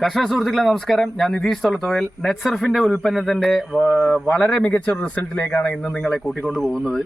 കർഷക സുഹൃത്തുക്കളെ നമസ്കാരം. ഞാൻ നിതീഷ് തൊലത്തോയിൽ നെറ്റ്സർഫിന്റെ ഉൽപ്പന്നത്തിന്റെ വളരെ മികച്ച ഒരു റിസൾട്ടിലേക്കാണ് ഇന്ന് നിങ്ങളെ കൂട്ടിക്കൊണ്ടു പോകുന്നത്.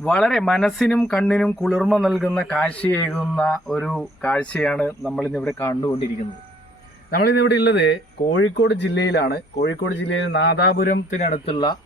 വളരെ മനസ്സിനും കണ്ണിനും കുളിർമ നൽകുന്ന കാഴ്ചയേകുന്ന ഒരു കാഴ്ചയാണ് നമ്മളിന്നിവിടെ കണ്ടുകൊണ്ടിരിക്കുന്നത്. നമ്മളിന്നിവിടെ ഉള്ളത് കോഴിക്കോട് ജില്ലയിലാണ്. കോഴിക്കോട് ജില്ലയിൽ നാദാപുരത്തിനടുത്തുള്ള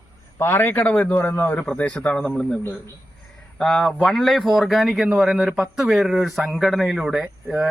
പാറേക്കടവ് എന്ന് പറയുന്ന ഒരു പ്രദേശത്താണ് നമ്മൾ ഇന്ന് ഉള്ളത് വൺ ലൈഫ് ഓർഗാനിക് എന്ന് പറയുന്ന ഒരു പത്ത് പേരുടെ ഒരു സംഘടനയിലൂടെ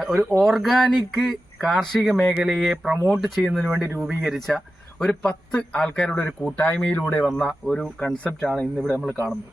ഒരു ഓർഗാനിക് കാർഷിക മേഖലയെ പ്രൊമോട്ട് ചെയ്യുന്നതിന് വേണ്ടി രൂപീകരിച്ച ഒരു പത്ത് ആൾക്കാരുടെ ഒരു കൂട്ടായ്മയിലൂടെ വന്ന ഒരു കൺസെപ്റ്റാണ് ഇന്നിവിടെ നമ്മൾ കാണുന്നത്.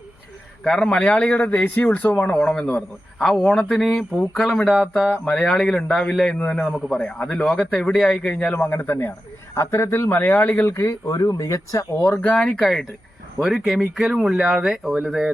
കാരണം മലയാളികളുടെ ദേശീയ ഉത്സവമാണ് ഓണം എന്ന് പറയുന്നത് ആ ഓണത്തിന് പൂക്കളമിടാത്ത മലയാളികൾ ഉണ്ടാവില്ല എന്ന് തന്നെ നമുക്ക് പറയാം. അത് ലോകത്ത് എവിടെയായി കഴിഞ്ഞാലും അങ്ങനെ തന്നെയാണ്. അത്തരത്തിൽ മലയാളികൾക്ക് ഒരു മികച്ച ഓർഗാനിക് ആയിട്ട് ഒരു കെമിക്കലും ഇല്ലാതെ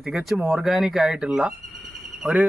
തികച്ചും ഓർഗാനിക് ആയിട്ടുള്ള ഒരു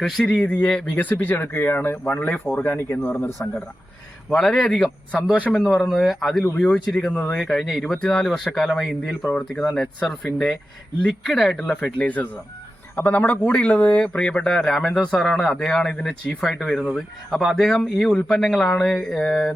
കൃഷി രീതിയെ വികസിപ്പിച്ചെടുക്കുകയാണ് വൺ ലൈഫ് ഓർഗാനിക് എന്ന് പറയുന്നൊരു സംഘടന. വളരെയധികം സന്തോഷം എന്ന് പറയുന്നത് അതിൽ ഉപയോഗിച്ചിരിക്കുന്നത് കഴിഞ്ഞ ഇരുപത്തിനാല് വർഷക്കാലമായി ഇന്ത്യയിൽ പ്രവർത്തിക്കുന്ന നെറ്റ്സർഫിന്റെ ലിക്വിഡ് ആയിട്ടുള്ള ഫെർട്ടിലൈസേഴ്സ് ആണ് അപ്പൊ നമ്മുടെ കൂടെ ഉള്ളത് പ്രിയപ്പെട്ട രാമേന്ദ്ര സാറാണ്. അദ്ദേഹമാണ് ഇതിന്റെ ചീഫായിട്ട് വരുന്നത്. അപ്പൊ അദ്ദേഹം ഈ ഉൽപ്പന്നങ്ങളാണ്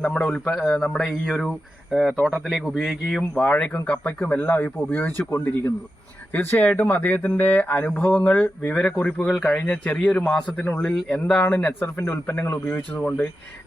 നമ്മുടെ ഉൽപ്പ നമ്മുടെ ഈ ഒരു തോട്ടത്തിലേക്ക് ഉപയോഗിക്കുകയും വാഴയ്ക്കും കപ്പയ്ക്കും എല്ലാം ഇപ്പോൾ ഉപയോഗിച്ചു കൊണ്ടിരിക്കുന്നത്. തീർച്ചയായിട്ടും അദ്ദേഹത്തിന്റെ അനുഭവങ്ങൾ വിവരക്കുറിപ്പുകൾ കഴിഞ്ഞ ചെറിയൊരു മാസത്തിനുള്ളിൽ എന്താണ് നെറ്റ്സർഫിന്റെ ഉൽപ്പന്നങ്ങൾ ഉപയോഗിച്ചതുകൊണ്ട്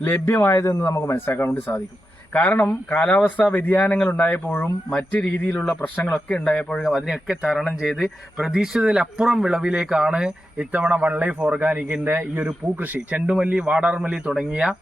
ലഭ്യമായതെന്ന് നമുക്ക് മനസ്സിലാക്കാൻ വേണ്ടി സാധിക്കും. കാരണം കാലാവസ്ഥാ വ്യതിയാനങ്ങൾ ഉണ്ടായപ്പോഴും മറ്റ് രീതിയിലുള്ള പ്രശ്നങ്ങളൊക്കെ ഉണ്ടായപ്പോഴും അതിനെയൊക്കെ തരണം ചെയ്ത് പ്രതീക്ഷിച്ചതിലപ്പുറം വിളവിലേക്കാണ് ഇത്തവണ വൺ ലൈഫ് ഓർഗാനിക്കിന്റെ ഈ ഒരു പൂക്കൃഷി ചെണ്ടുമല്ലി വാടാർമല്ലി തുടങ്ങിയ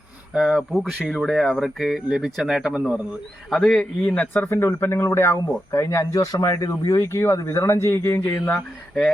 പൂക്കൃഷിയിലൂടെ അവർക്ക് ലഭിച്ച നേട്ടമെന്ന് പറയുന്നത് അത് ഈ നെറ്റ്സർഫിന്റെ ഉൽപ്പന്നങ്ങളിലൂടെ ആകുമ്പോൾ കഴിഞ്ഞ അഞ്ച് വർഷമായിട്ട് ഇത് ഉപയോഗിക്കുകയും അത് വിതരണം ചെയ്യുകയും ചെയ്യുന്ന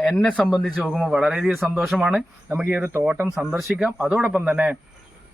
എന്നെ സംബന്ധിച്ച് നോക്കുമ്പോൾ വളരെയധികം സന്തോഷമാണ്. നമുക്ക് ഈ ഒരു തോട്ടം സന്ദർശിക്കാം. അതോടൊപ്പം തന്നെ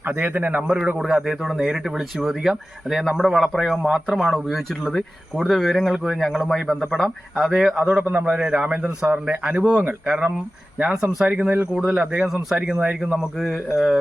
അദ്ദേഹത്തിന്റെ നമ്പർ ഇവിടെ കൊടുക്കുക അദ്ദേഹത്തോട് നേരിട്ട് വിളിച്ച് ചോദിക്കാം. അദ്ദേഹം നമ്മുടെ വളപ്രയോഗം മാത്രമാണ് ഉപയോഗിച്ചിട്ടുള്ളത്. കൂടുതൽ വിവരങ്ങൾക്ക് ഞങ്ങളുമായി ബന്ധപ്പെടാം. അതേ അതോടൊപ്പം നമ്മുടെ രാമേന്ദ്രൻ സാറിന്റെ അനുഭവങ്ങൾ. കാരണം ഞാൻ സംസാരിക്കുന്നതിൽ കൂടുതൽ അദ്ദേഹം സംസാരിക്കുന്നതായിരിക്കും നമുക്ക്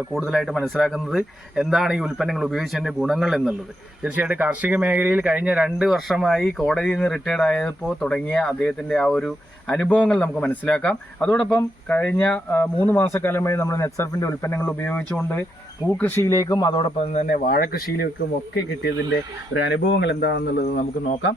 കൂടുതലായിട്ട് മനസ്സിലാക്കുന്നത്. എന്താണ് ഈ ഉൽപ്പന്നങ്ങൾ ഉപയോഗിച്ചതിന്റെ ഗുണങ്ങൾ എന്നുള്ളത്. തീർച്ചയായിട്ടും കാർഷിക മേഖലയിൽ കഴിഞ്ഞ രണ്ട് വർഷമായി കോടതിയിൽ നിന്ന് റിട്ടയർഡ് ആയപ്പോൾ തുടങ്ങിയ അദ്ദേഹത്തിന്റെ ആ ഒരു അനുഭവങ്ങൾ നമുക്ക് മനസ്സിലാക്കാം. അതോടൊപ്പം കഴിഞ്ഞ മൂന്ന് മാസക്കാലമായി നമ്മൾ നെറ്റ്സർഫിന്റെ ഉൽപ്പന്നങ്ങൾ ഉപയോഗിച്ചുകൊണ്ട് പൂക്കൃഷിയിലേക്കും അതോടൊപ്പം തന്നെ വാഴക്കൃഷിയിലേക്കും ഒക്കെ കിട്ടിയതിന്റെ ഒരു അനുഭവങ്ങൾ എന്താണെന്നുള്ളത് നമുക്ക് നോക്കാം.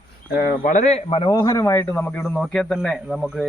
വളരെ മനോഹരമായിട്ട് നമുക്ക് ഇവിടെ നോക്കിയാൽ തന്നെ നമുക്ക്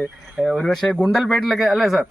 ഒരുപക്ഷെ ഗുണ്ടൽപേട്ടിലൊക്കെ അല്ലേ സാർ?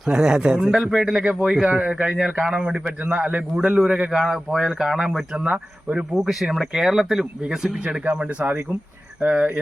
ഗുണ്ടൽപേട്ടിലൊക്കെ പോയി കഴിഞ്ഞാൽ കാണാൻ വേണ്ടി പറ്റുന്ന അല്ലെ ഗൂഡല്ലൂരൊക്കെ കാണാൻ പോയാൽ കാണാൻ പറ്റുന്ന ഒരു പൂക്കൃഷി നമ്മുടെ കേരളത്തിലും വികസിപ്പിച്ചെടുക്കാൻ വേണ്ടി സാധിക്കും.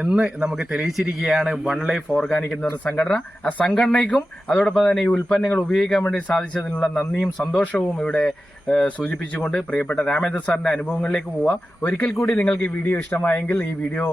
എന്ന് നമുക്ക് തെളിയിച്ചിരിക്കുകയാണ് വൺ ലൈഫ് ഓർഗാനിക് എന്ന് സംഘടന. ആ സംഘടനയ്ക്കും അതോടൊപ്പം തന്നെ ഈ ഉൽപ്പന്നങ്ങൾ ഉപയോഗിക്കാൻ വേണ്ടി സാധിച്ചതിനുള്ള നന്ദിയും സന്തോഷവും ഇവിടെ ഏഹ് സൂചിപ്പിച്ചുകൊണ്ട് പ്രിയപ്പെട്ട രാമേന്ദ്ര സാറിന്റെ അനുഭവങ്ങളിലേക്ക് പോവാം. ഒരിക്കൽ കൂടി നിങ്ങൾക്ക് ഈ വീഡിയോ ഇഷ്ടമായെങ്കിൽ ഈ വീഡിയോ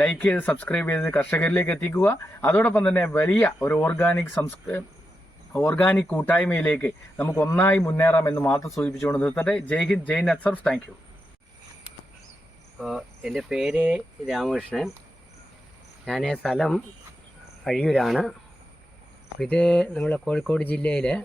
ലൈക്ക് ചെയ്ത് സബ്സ്ക്രൈബ് ചെയ്ത് കർഷകരിലേക്ക് എത്തിക്കുക. അതോടൊപ്പം തന്നെ വലിയ ഒരു ഓർഗാനിക് സംസ്ക ഓർഗാനിക് കൂട്ടായ്മയിലേക്ക് നമുക്ക് ഒന്നായി മുന്നേറാം എന്ന് മാത്രം സൂചിപ്പിച്ചുകൊണ്ട് നിർത്തട്ടെ. Jai Hind Jai Netsurf thank you എന്റെ പേര് രാമകൃഷ്ണൻ. ഞാൻ സ്ഥലം അഴിയൂരാണ്. ഇത് നമ്മളെ കോഴിക്കോട് ജില്ലയിലെ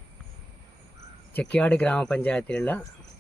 ചെക്കിയാട് ഗ്രാമപഞ്ചായത്തിലുള്ള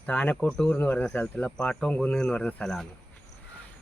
താനക്കോട്ടൂർ എന്ന് പറയുന്ന സ്ഥലത്തുള്ള പാട്ടോംകുന്ന് എന്ന് പറയുന്ന സ്ഥലമാണ്.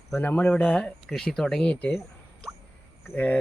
അപ്പോൾ നമ്മളിവിടെ കൃഷി തുടങ്ങിയിട്ട്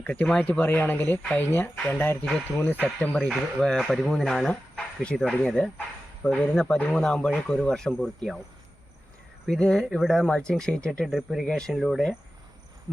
കൃത്യമായിട്ട് പറയുകയാണെങ്കിൽ കഴിഞ്ഞ രണ്ടായിരത്തി ഇരുപത്തി മൂന്ന് സെപ്റ്റംബർ ഇരു പതിമൂന്നിനാണ് കൃഷി തുടങ്ങിയത്. അപ്പോൾ വരുന്ന പതിമൂന്നാകുമ്പോഴേക്കും ഒരു വർഷം പൂർത്തിയാവും. ഇത് ഇവിടെ മൾച്ചിങ് ഷീറ്റ് ഡ്രിപ്പ് ഇറിഗേഷനിലൂടെ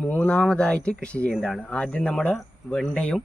മൂന്നാമതായിട്ട് കൃഷി ചെയ്യുന്നതാണ്. ആദ്യം നമ്മൾ വെണ്ടയും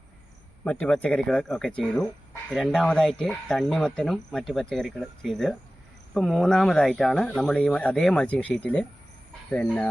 മറ്റു പച്ചക്കറികളും ഒക്കെ ചെയ്തു. രണ്ടാമതായിട്ട് തണ്ണിമത്തനും മറ്റു പച്ചക്കറികൾ ചെയ്ത്. ഇപ്പോൾ മൂന്നാമതായിട്ടാണ് നമ്മൾ ഈ അതേ മൾച്ചിങ് ഷീറ്റിൽ പിന്നെ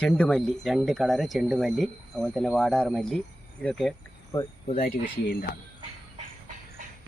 ചെണ്ടുമല്ലി രണ്ട് കളറ് ചെണ്ടുമല്ലി അതുപോലെ തന്നെ വാടാർ മല്ലി ഇതൊക്കെ ഇപ്പോൾ പുതുതായിട്ട് കൃഷി ചെയ്യുന്നതാണ്.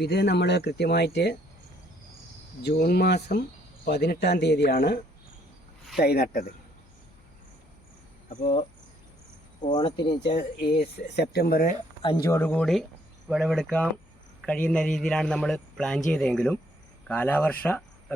ഇത് നമ്മൾ കൃത്യമായിട്ട് ജൂൺ മാസം പതിനെട്ടാം തീയതിയാണ് തൈ നട്ടത്. അപ്പോൾ ഓണത്തിന് ഈ സെപ്റ്റംബർ അഞ്ചോടുകൂടി വിളവെടുക്കാൻ കഴിയുന്ന രീതിയിലാണ് നമ്മൾ പ്ലാൻ ചെയ്തതെങ്കിലും കാലാവർഷ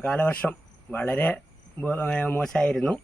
കാലവർഷം വളരെ മോശമായിരുന്നു.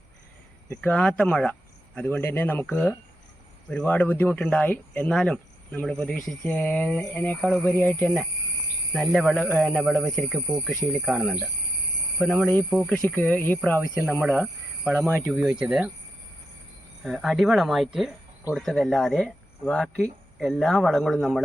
നിൽക്കാത്ത മഴ. അതുകൊണ്ട് തന്നെ നമുക്ക് ഒരുപാട് ബുദ്ധിമുട്ടുണ്ടായി. എന്നാലും നമ്മൾ പ്രതീക്ഷിച്ചതിനേക്കാൾ ഉപരിയായിട്ട് തന്നെ നല്ല വിള പിന്നെ വിളവ് ശരിക്കും പൂക്കൃഷിയിൽ കാണുന്നുണ്ട്. അപ്പോൾ നമ്മൾ ഈ പൂക്കൃഷിക്ക് ഈ പ്രാവശ്യം നമ്മൾ വളമായിട്ട് ഉപയോഗിച്ചത് അടിവളമായിട്ട് കൊടുത്തതല്ലാതെ ബാക്കി എല്ലാ വളങ്ങളും നമ്മൾ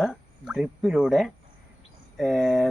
ഡ്രിപ്പിലൂടെ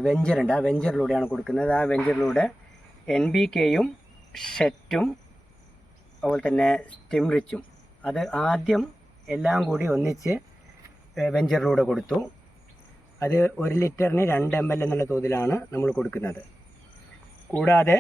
വെഞ്ചറുണ്ട്. ആ വെഞ്ചറിലൂടെയാണ് കൊടുക്കുന്നത്. ആ വെഞ്ചറിലൂടെ എൻ ബി കെയും ഷെറ്റും അതുപോലെ തന്നെ സ്റ്റിം റിച്ചും അത് ആദ്യം എല്ലാം കൂടി ഒന്നിച്ച് വെഞ്ചറിലൂടെ കൊടുത്തു. അത് ഒരു ലിറ്ററിന് രണ്ട് എം എൽ എന്നുള്ള തോതിലാണ് നമ്മൾ കൊടുക്കുന്നത്. കൂടാതെ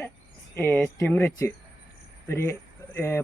സ്റ്റിംറിച്ച് സ്റ്റിം റിച്ച് ഒരു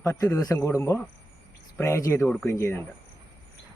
പത്ത് ദിവസം കൂടുമ്പോൾ സ്പ്രേ ചെയ്ത് കൊടുക്കുകയും ചെയ്യുന്നുണ്ട്.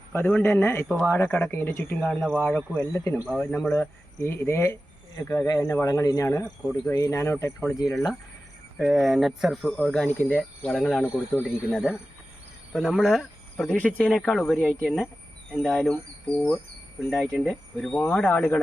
അപ്പം അതുകൊണ്ട് തന്നെ ഇപ്പോൾ വാഴക്കടക്ക് ഇതിന്റെ ചുറ്റും കാണുന്ന വാഴക്കും എല്ലാത്തിനും നമ്മൾ ഈ ഇതേ എന്ന വളങ്ങൾ തന്നെയാണ് കൊടുക്കുക ഈ നാനോ ടെക്നോളജിയിലുള്ള നെറ്റ് സർഫ് ഓർഗാനിക്കിന്റെ വളങ്ങളാണ് കൊടുത്തുകൊണ്ടിരിക്കുന്നത്. അപ്പോൾ നമ്മൾ പ്രതീക്ഷിച്ചതിനേക്കാൾ ഉപരിയായിട്ട് തന്നെ എന്തായാലും പൂവ് ഉണ്ടായിട്ടുണ്ട്. ഒരുപാട് ആളുകൾ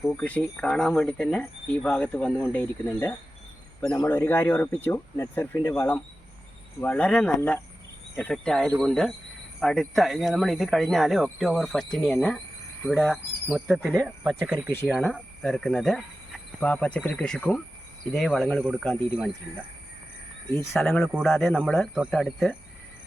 പൂക്കൃഷി കാണാൻ വേണ്ടി തന്നെ ഈ ഭാഗത്ത് വന്നുകൊണ്ടേയിരിക്കുന്നുണ്ട്. അപ്പോൾ നമ്മൾ ഒരു കാര്യം ഉറപ്പിച്ചു നെറ്റ് സർഫിന്റെ വളം വളരെ നല്ല എഫക്റ്റ് ആയതുകൊണ്ട് അടുത്ത നമ്മൾ ഇത് കഴിഞ്ഞാൽ ഒക്ടോബർ ഫസ്റ്റിന് തന്നെ ഇവിടെ മൊത്തത്തിൽ പച്ചക്കറി കൃഷിയാണ് ഇറക്കുന്നത്. അപ്പോൾ ആ പച്ചക്കറി കൃഷിക്കും ഇതേ വളങ്ങൾ കൊടുക്കാൻ തീരുമാനിച്ചിട്ടുണ്ട്. ഈ സ്ഥലങ്ങൾ കൂടാതെ നമ്മൾ തൊട്ടടുത്ത്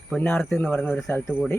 പുന്നാർത്ത് എന്ന് പറയുന്ന ഒരു സ്ഥലത്ത് കൂടി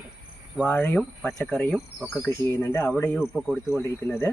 വാഴയും പച്ചക്കറിയും ഒക്കെ കൃഷി ചെയ്യുന്നുണ്ട്. അവിടെയും ഇപ്പോൾ കൊടുത്തുകൊണ്ടിരിക്കുന്നത്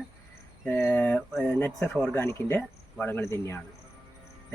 നെറ്റ്സ് ഓഫ് ഓർഗാനിക്കിന്റെ വളങ്ങൾ തന്നെയാണ്.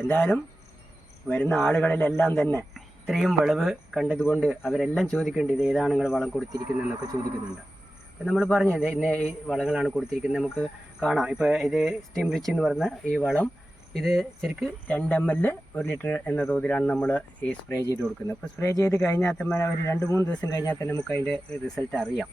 എന്തായാലും വരുന്ന ആളുകളിലെല്ലാം തന്നെ ഇത്രയും വിളവ് കണ്ടതുകൊണ്ട് അവരെല്ലാം ചോദിക്കുന്നുണ്ട് ഇത് ഏതാണ് നിങ്ങൾ വളം കൊടുത്തിരിക്കുന്നതെന്നൊക്കെ ചോദിക്കുന്നുണ്ട്. നമ്മൾ പറഞ്ഞത് ഇന്ന ഈ വളങ്ങളാണ് കൊടുത്തിരിക്കുന്നത്. നമുക്ക് കാണാം. ഇപ്പോൾ ഇത് സ്റ്റീം റിച്ച് എന്ന് പറഞ്ഞ ഈ വളം ഇത് ശരിക്ക് രണ്ട് എം എൽ ഒരു ലിറ്റർ എന്ന തോതിലാണ് നമ്മൾ ഈ സ്പ്രേ ചെയ്ത് കൊടുക്കുന്നത്. അപ്പോൾ സ്പ്രേ ചെയ്ത് കഴിഞ്ഞാൽ തന്നെ ഒരു രണ്ട് മൂന്ന് ദിവസം കഴിഞ്ഞാൽ തന്നെ നമുക്ക് അതിന്റെ റിസൾട്ട് അറിയാം.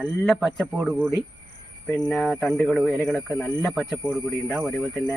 നല്ല പച്ചപ്പോട് കൂടി പിന്നെ തണ്ടുകളും ഇലകളൊക്കെ നല്ല പച്ചപ്പോട് കൂടി ഉണ്ടാവും. അതേപോലെ തന്നെ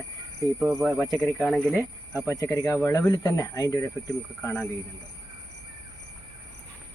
ഇപ്പോൾ പച്ചക്കറിക്കാണെങ്കിൽ ആ പച്ചക്കറിക്ക് ആ വിളവിൽ തന്നെ അതിന്റെ ഒരു എഫക്റ്റ് നമുക്ക് കാണാൻ കഴിയുന്നുണ്ട്.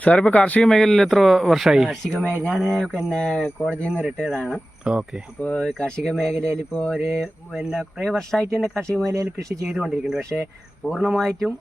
സാർ ഇപ്പോൾ കാർഷിക മേഖലയിൽ എത്ര വർഷമായി കാർഷിക മേഖല ഞാൻ പിന്നെ കോടതിയിൽ നിന്ന് റിട്ടയർഡ് ആണ്. ഓക്കെ. അപ്പോൾ കാർഷിക മേഖലയിൽ ഇപ്പോൾ ഒരു പിന്നെ കുറേ വർഷമായിട്ട് തന്നെ കാർഷിക മേഖലയിൽ കൃഷി ചെയ്തുകൊണ്ടിരിക്കുന്നുണ്ട്. പക്ഷേ പൂർണമായിട്ടും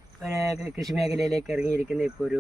കൃഷി മേഖലയിലേക്ക് ഇറങ്ങിയിരിക്കുന്ന ഇപ്പോൾ ഒരു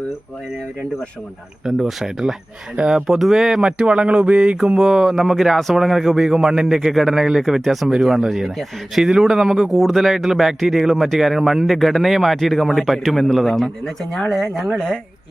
രണ്ട് വർഷം കൊണ്ടാണ്. രണ്ട് വർഷമായിട്ടല്ലേ പൊതുവെ പൊതുവേ മറ്റു വളങ്ങൾ ഉപയോഗിക്കുമ്പോൾ നമുക്ക് രാസവളങ്ങളൊക്കെ ഉപയോഗിക്കുമ്പോൾ മണ്ണിന്റെ ഒക്കെ ഘടനകളിലൊക്കെ വ്യത്യാസം വരുവാണല്ലോ ചെയ്യുന്നത്. പക്ഷേ ഇതിലൂടെ നമുക്ക് കൂടുതലായിട്ടുള്ള ബാക്ടീരിയകളും മറ്റു കാര്യങ്ങളും മണ്ണിന്റെ ഘടനയെ മാറ്റിയെടുക്കാൻ വേണ്ടി പറ്റും എന്നുള്ളതാണ്. എന്ന് വെച്ചാൽ ഞങ്ങൾ ഞങ്ങൾ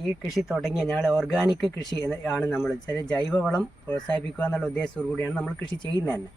ഈ കൃഷി തുടങ്ങിയ ഞങ്ങൾ ഓർഗാനിക് കൃഷി ആണ് നമ്മൾ ചില ജൈവവളം പ്രോത്സാഹിപ്പിക്കുക എന്നുള്ള ഉദ്ദേശത്തോടു കൂടിയാണ് നമ്മൾ കൃഷി ചെയ്യുന്നത് തന്നെ.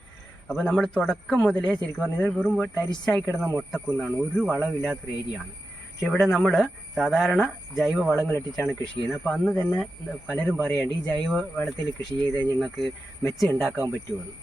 അപ്പോൾ നമ്മൾ തുടക്കം മുതലേ ശരിക്കും പറഞ്ഞാൽ ഇത് വെറും തരിശായി കിടന്ന മുട്ടക്കുന്നാണ്. ഒരു വളമില്ലാത്തൊരു ഏരിയ ആണ്. പക്ഷെ ഇവിടെ നമ്മൾ സാധാരണ ജൈവ വളങ്ങളിട്ടിട്ടാണ് കൃഷി ചെയ്യുന്നത്. അപ്പോൾ അന്ന് തന്നെ പലരും പറയാണ്ട് ഈ ജൈവ വളത്തിൽ കൃഷി ചെയ്താൽ ഞങ്ങൾക്ക് മെച്ചം ഉണ്ടാക്കാൻ പറ്റുമെന്ന്.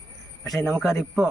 പക്ഷേ നമുക്കതിപ്പോൾ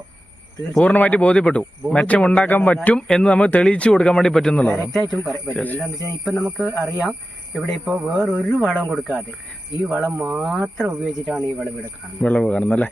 പൂർണമായിട്ട് ബോധ്യപ്പെട്ടു. മെച്ചം ഉണ്ടാക്കാൻ പറ്റും എന്ന് നമുക്ക് തെളിയിച്ചു കൊടുക്കാൻ വേണ്ടി പറ്റുന്നുള്ളതാണ്. ഡയറക്റ്റായിട്ടും പറ്റും. എന്താണെന്ന് വെച്ചാൽ ഇപ്പം നമുക്ക് അറിയാം ഇവിടെ ഇപ്പോൾ വേറൊരു വളം കൊടുക്കാതെ ഈ വളം മാത്രം ഉപയോഗിച്ചിട്ടാണ് ഈ വിളവ് ഇവിടെ കാണുന്നത്. വിളവ് കാണുന്നത് അല്ലേ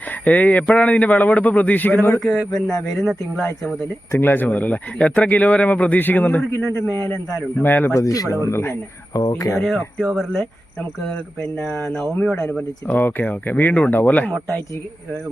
എപ്പോഴാണ് ഇതിന്റെ വിളവെടുപ്പ് പ്രതീക്ഷിക്കുന്നത്? നമുക്ക് പിന്നെ വരുന്ന തിങ്കളാഴ്ച മുതൽ തിങ്കളാഴ്ച മുതൽ അല്ലേ? എത്ര കിലോ വരെ നമ്മൾ പ്രതീക്ഷിക്കുന്നുണ്ട്? നൂറ് കിലോന്റെ മേലെ എന്തായാലും ഉണ്ടാവും. മേലെ First പ്രതീക്ഷിക്കുന്നുണ്ട് വിളവെടുപ്പിന് തന്നെ. ഓക്കെ പിന്നെ ഒരു ഒക്ടോബറിൽ നമുക്ക് പിന്നെ നവമിയോടനുബന്ധിച്ച് ഓക്കെ ഓക്കെ. വീണ്ടും ഉണ്ടാവും അല്ലേ? മുട്ടായി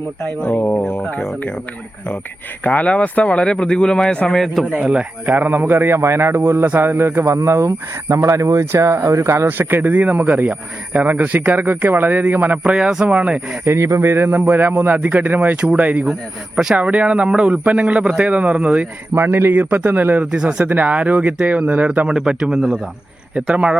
മുട്ടായി മാറി ആ ഓക്കെ ഓക്കെ സമയത്ത് ഓക്കെ. ഓക്കെ. കാലാവസ്ഥ വളരെ പ്രതികൂലമായ സമയത്തും അല്ലേ? കാരണം നമുക്കറിയാം വയനാട് പോലുള്ള സാധനങ്ങളൊക്കെ വന്നതും നമ്മൾ അനുഭവിച്ച ഒരു കാലവർഷക്കെടുതി നമുക്കറിയാം. കാരണം കൃഷിക്കാർക്കൊക്കെ വളരെയധികം മനപ്രയാസമാണ്. ഇനിയിപ്പം വരുന്ന വരാൻ പോകുന്ന അതികഠിനമായ ചൂടായിരിക്കും. പക്ഷെ അവിടെയാണ് നമ്മുടെ ഉൽപ്പന്നങ്ങളുടെ പ്രത്യേകത എന്ന് പറയുന്നത് മണ്ണിലെ ഈർപ്പത്തെ നിലനിർത്തി സസ്യത്തിന്റെ ആരോഗ്യത്തെ നിലനിർത്താൻ വേണ്ടി പറ്റുമെന്നുള്ളതാണ്. എത്ര മഴ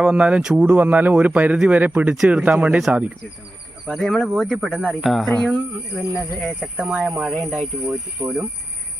വന്നാലും ചൂട് വന്നാലും ഒരു പരിധി വരെ പിടിച്ചു നിർത്താൻ വേണ്ടി സാധിക്കും. അപ്പോൾ അത് നമ്മൾ ബോധ്യപ്പെടുന്ന ഇത്രയും പിന്നെ ശക്തമായ മഴ ഉണ്ടായിട്ട് പോലും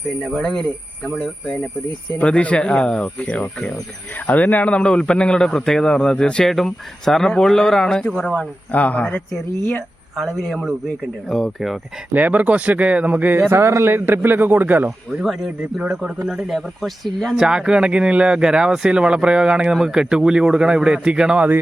പിന്നെ വിളവിൽ നമ്മൾ പിന്നെ പ്രതീക്ഷിച്ചതിനേക്കാൾ പ്രതീക്ഷ ആ ഓക്കെ ഓക്കെ ഓക്കെ. അത് തന്നെയാണ് നമ്മുടെ ഉൽപ്പന്നങ്ങളുടെ പ്രത്യേകത പറഞ്ഞത്. തീർച്ചയായിട്ടും സാറിനെ പോലുള്ളവരാണ് കുറവാണ്. ആ വളരെ ചെറിയ അളവിൽ നമ്മൾ ഉപയോഗിക്കേണ്ടത് ഓക്കെ ഓക്കെ. ലേബർ കോസ്റ്റ് ഒക്കെ നമുക്ക് സാധാരണ ട്രിപ്പിലൊക്കെ കൊടുക്കാലോ? ഒരുപാട് ട്രിപ്പിലൂടെ കൊടുക്കുന്നുണ്ട്. ലേബർ കോസ്റ്റ് ഇല്ല ചാക്ക് കണക്കിനുള്ള ഖരാവസ്ഥയിൽ വളപ്രയോഗമാണെങ്കിൽ നമുക്ക് കെട്ടുകൂലി കൊടുക്കണം ഇവിടെ എത്തിക്കണം. അത്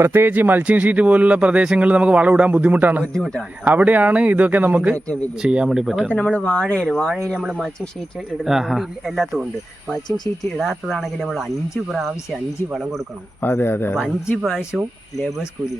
പ്രത്യേകിച്ച് മൾച്ചിങ് ഷീറ്റ് പോലുള്ള പ്രദേശങ്ങളിൽ നമുക്ക് വളം ഇടാൻ ബുദ്ധിമുട്ടാണ്. ബുദ്ധിമുട്ടാണ്. അവിടെയാണ് ഇതൊക്കെ നമുക്ക് ചെയ്യാൻ വേണ്ടി പറ്റും നമ്മൾ വാഴയിൽ വാഴയിൽ നമ്മൾ മൾച്ചിങ് ഷീറ്റ് ഇടുന്നുണ്ട് എല്ലാത്തും ഉണ്ട് മൾച്ചിങ് ഷീറ്റ് ഇടാത്തതാണെങ്കിൽ നമ്മൾ അഞ്ച് പ്രാവശ്യം അഞ്ച് വളം കൊടുക്കണം. അതെ അതെ അഞ്ച് പ്രാവശ്യവും ലേബേഴ്സ് കൂലി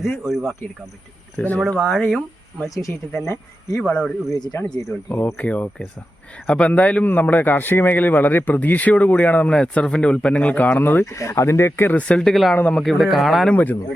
ഇത് ഒഴിവാക്കിയെടുക്കാൻ പറ്റും. ഇപ്പൊ നമ്മൾ വാഴയും മൾച്ചിങ് ഷീറ്റിൽ തന്നെ ഈ വളം ഉപയോഗിച്ചിട്ടാണ് ചെയ്തുകൊണ്ടിരിക്കുന്നത്. Okay okay sir. അപ്പോൾ എന്തായാലും നമ്മുടെ കാർഷിക മേഖലയിൽ വളരെ പ്രതീക്ഷയോട് കൂടിയാണ് നമ്മൾ എച്ച് എഫിന്റെ ഉൽപ്പന്നങ്ങൾ കാണുന്നത്. അതിന്റെയൊക്കെ റിസൾട്ടുകളാണ് നമുക്ക് ഇവിടെ കാണാനും പറ്റുന്നത്.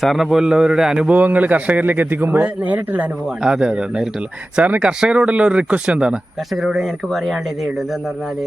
സാറിനെ പോലുള്ളവരുടെ അനുഭവങ്ങൾ കർഷകരിലേക്ക് എത്തിക്കുമ്പോൾ നേരിട്ടുള്ള അനുഭവമാണ്. അതെ അതെ നേരിട്ടുള്ള. സാറിന് കർഷകരോടുള്ള ഒരു റിക്വസ്റ്റ് എന്താണ്? കർഷകരോട് എനിക്ക് പറയാനുള്ള ഇതേ ഉള്ളൂ. എന്താന്ന് പറഞ്ഞാൽ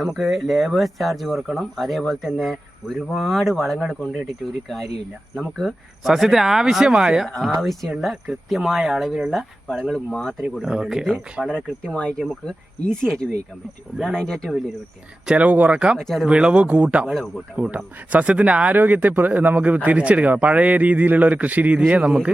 നമുക്ക് ലേബേഴ്സ് ചാർജ് കുറക്കണം. അതേപോലെ തന്നെ ഒരുപാട് വളങ്ങൾ കൊണ്ടിട്ടിട്ട് ഒരു കാര്യമില്ല. നമുക്ക് സസ്യത്തെ ആവശ്യമായ ആവശ്യമുള്ള- കൃത്യമായ അളവിലുള്ള വളങ്ങൾ മാത്രമേ കൊടുക്കുന്നുള്ളൂ ഇത് വളരെ കൃത്യമായിട്ട് നമുക്ക് ഈസി ആയിട്ട് ഉപയോഗിക്കാൻ പറ്റും. ഇതാണ് അതിന്റെ ഏറ്റവും വലിയൊരു പ്രത്യേകത ചെലവ് കുറക്കാം വിളവ് കൂട്ടാം. വിളവ് കൂട്ടാം. സസ്യത്തിന്റെ ആരോഗ്യത്തെ നമുക്ക് തിരിച്ചെടുക്കാം. പഴയ രീതിയിലുള്ള ഒരു കൃഷി രീതിയെ നമുക്ക്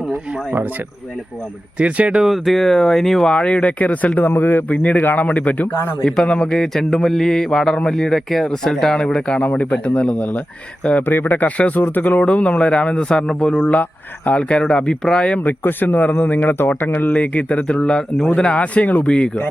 തീർച്ചയായിട്ടും ഇനി വാഴയുടെ ഒക്കെ റിസൾട്ട് നമുക്ക് പിന്നീട് കാണാൻ വേണ്ടി പറ്റും. ഇപ്പൊ നമുക്ക് ചെണ്ടുമല്ലി വാടർമല്ലിയുടെ ഒക്കെ റിസൾട്ടാണ് ഇവിടെ കാണാൻ വേണ്ടി പറ്റുന്നത് പ്രിയപ്പെട്ട കർഷക സുഹൃത്തുക്കളോടും നമ്മൾ രാമേന്ദ്ര സാറിനെ പോലുള്ള ആൾക്കാരുടെ അഭിപ്രായം റിക്വസ്റ്റ് എന്ന് പറയുന്നത് നിങ്ങളുടെ തോട്ടങ്ങളിലേക്ക് ഇത്തരത്തിലുള്ള നൂതന ആശയങ്ങൾ ഉപയോഗിക്കുക.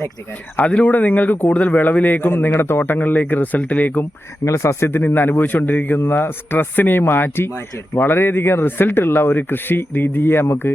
അതിലൂടെ നിങ്ങൾക്ക് കൂടുതൽ വിളവിലേക്കും നിങ്ങളുടെ തോട്ടങ്ങളിലേക്ക് റിസൾട്ടിലേക്കും നിങ്ങളുടെ സസ്യത്തിന് ഇന്ന് അനുഭവിച്ചുകൊണ്ടിരിക്കുന്ന സ്ട്രെസ്സിനെ മാറ്റി വളരെയധികം റിസൾട്ടുള്ള ഒരു കൃഷി രീതിയെ നമുക്ക്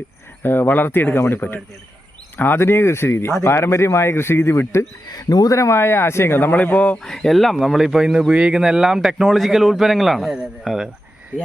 വളർത്തിയെടുക്കാൻ വേണ്ടി പറ്റും. ആധുനിക കൃഷി രീതി പാരമ്പര്യമായ കൃഷി രീതി വിട്ട് നൂതനമായ ആശയങ്ങൾ. നമ്മളിപ്പോൾ എല്ലാം നമ്മളിപ്പോൾ ഇന്ന് ഉപയോഗിക്കുന്ന എല്ലാം ടെക്നോളജിക്കൽ ഉൽപ്പന്നങ്ങളാണ്. അതെ,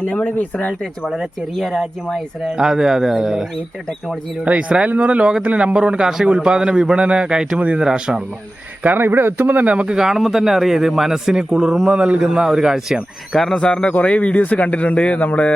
നമ്മളിപ്പോ ഇസ്രായേൽ വളരെ ചെറിയ രാജ്യമായ ഇസ്രായേൽ അതെ അതെ അതെ ഈ ടെക്നോളജിയിലൂടെ അതെ ഇസ്രായേൽ എന്ന് പറഞ്ഞാൽ ലോകത്തിലെ നമ്പർ വൺ കാർഷിക ഉൽപാദന വിപണന കയറ്റുമതി ചെയ്യുന്ന രാഷ്ട്രമാണല്ലോ. കാരണം ഇവിടെ എത്തുമ്പോൾ തന്നെ നമുക്ക് കാണുമ്പോൾ തന്നെ അറിയാം ഇത് മനസ്സിന് കുളിർമ നൽകുന്ന ഒരു കാഴ്ചയാണ്. കാരണം സാറിന്റെ കുറേ വീഡിയോസ് കണ്ടിട്ടുണ്ട് നമ്മുടെ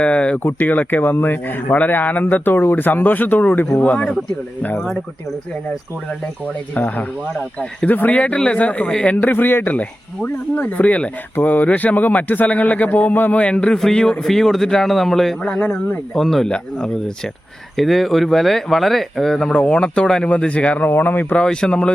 കുട്ടികളൊക്കെ വന്ന് വളരെ ആനന്ദത്തോടു കൂടി സന്തോഷത്തോടു കൂടി പോവാണ് ഒരുപാട് കുട്ടികൾ സ്കൂളുകളിലെയും ആൾക്കാർ ഇത് ഫ്രീ ആയിട്ടല്ലേ സാർ എൻട്രി ഫ്രീ ആയിട്ടല്ലേ? ഫ്രീ അല്ലേ? ഇപ്പോൾ ഒരുപക്ഷെ നമുക്ക് മറ്റു സ്ഥലങ്ങളിലൊക്കെ പോകുമ്പോൾ നമ്മൾ എൻട്രി ഫ്രീ ഫീ കൊടുത്തിട്ടാണ് നമ്മൾ ഒന്നുമില്ല. അപ്പോൾ തീർച്ചയായിട്ടും. ഇത് ഒരു വില വളരെ നമ്മുടെ ഓണത്തോടനുബന്ധിച്ച് കാരണം ഓണം ഇപ്രാവശ്യം നമ്മൾ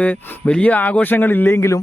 വലിയ ആഘോഷങ്ങളില്ലെങ്കിലും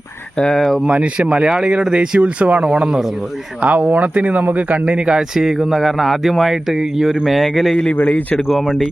മനുഷ്യ മലയാളികളുടെ ദേശീയ ഉത്സവമാണ് ഓണം എന്ന് പറയുന്നത്. ആ ഓണത്തിന് നമുക്ക് കണ്ണിന് കാഴ്ചയേക്കുന്ന കാരണം ആദ്യമായിട്ട് ഈ ഒരു മേഖലയിൽ വിളയിച്ചെടുക്കുവാൻ വേണ്ടി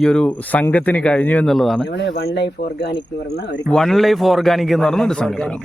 ഈ ഒരു സംഘത്തിന് കഴിഞ്ഞു എന്നുള്ളതാണ്. വൺ ലൈഫ് ഓർഗാനിക് എന്ന് പറഞ്ഞ ഒരു വൺ ലൈഫ് ഓർഗാനിക് എന്ന് പറഞ്ഞ ഒരു സംഘം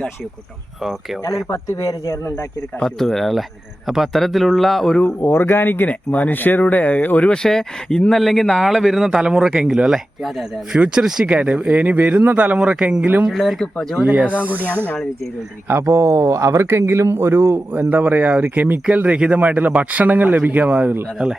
ഓക്കെ പത്ത് പേര് ചേർന്ന് പത്ത് പേര് അല്ലേ? അപ്പോൾ അത്തരത്തിലുള്ള ഒരു ഓർഗാനിക്കിനെ മനുഷ്യരുടെ ഒരുപക്ഷെ ഇന്നല്ലെങ്കിൽ നാളെ വരുന്ന തലമുറക്കെങ്കിലും അല്ലേ? ഫ്യൂച്ചറിസ്റ്റിക് ആയിട്ട് ഇനി വരുന്ന തലമുറക്കെങ്കിലും അപ്പോൾ അവർക്കെങ്കിലും ഒരു എന്താ പറയാ ഒരു കെമിക്കൽ രഹിതമായിട്ടുള്ള ഭക്ഷണങ്ങൾ ലഭിക്കാമാകില്ല അല്ലേ?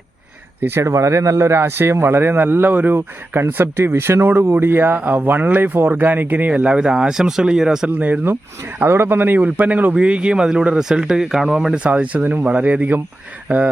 തീർച്ചയായിട്ടും വളരെ നല്ലൊരു ആശയം വളരെ നല്ല ഒരു കൺസെപ്റ്റ് വിഷനോട് കൂടിയ വൺ ലൈഫ് ഓർഗാനിക്കിന് എല്ലാവിധ ആശംസകൾ ഈ ഒരു അവസരത്തിൽ നേരുന്നു. അതോടൊപ്പം തന്നെ ഈ ഉൽപ്പന്നങ്ങൾ ഉപയോഗിക്കുകയും അതിലൂടെ റിസൾട്ട് കാണുവാൻ വേണ്ടി സാധിച്ചതിനും വളരെയധികം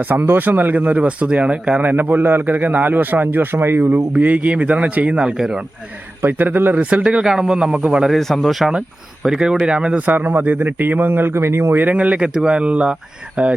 സന്തോഷം നൽകുന്ന ഒരു വസ്തുതയാണ്. കാരണം എന്നെ പോലുള്ള ആൾക്കാരൊക്കെ നാല് വർഷം അഞ്ച് വർഷമായി ഉപയോഗിക്കുകയും വിതരണം ചെയ്യുന്ന ആൾക്കാരുമാണ്. അപ്പോൾ ഇത്തരത്തിലുള്ള റിസൾട്ടുകൾ കാണുമ്പോൾ നമുക്ക് വളരെ സന്തോഷമാണ് ഒരിക്കൽ കൂടി രാമേന്ദ്ര സാറിനും അദ്ദേഹത്തിന്റെ ടീമുകൾക്കും ഇനിയും ഉയരങ്ങളിലേക്ക് എത്തുവാനുള്ള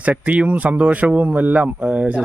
ശക്തിയും സന്തോഷവും എല്ലാം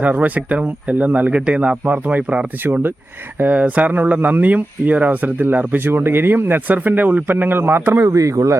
സർവശക്തനും എല്ലാം നൽകട്ടെ എന്ന് ആത്മാർത്ഥമായി പ്രാർത്ഥിച്ചുകൊണ്ട് സാറിനുള്ള നന്ദിയും ഈ ഒരു അവസരത്തിൽ അർപ്പിച്ചുകൊണ്ട് ഇനിയും നെറ്റ്സർഫിന്റെ ഉൽപ്പന്നങ്ങൾ മാത്രമേ ഉപയോഗിക്കുള്ളൂ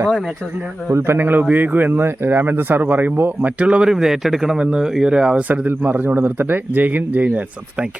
ഉൽപ്പന്നങ്ങൾ ഉപയോഗിക്കൂ എന്ന് രാമേന്ദ്ര സാർ പറയുമ്പോൾ മറ്റുള്ളവരും ഇത് ഏറ്റെടുക്കണമെന്ന് ഈ ഒരു അവസരത്തിൽ പറഞ്ഞുകൊണ്ട് നിർത്തട്ടെ. ജയ് ഹിന്ദ് ജയ് നെറ്റ്സർഫ്. താങ്ക്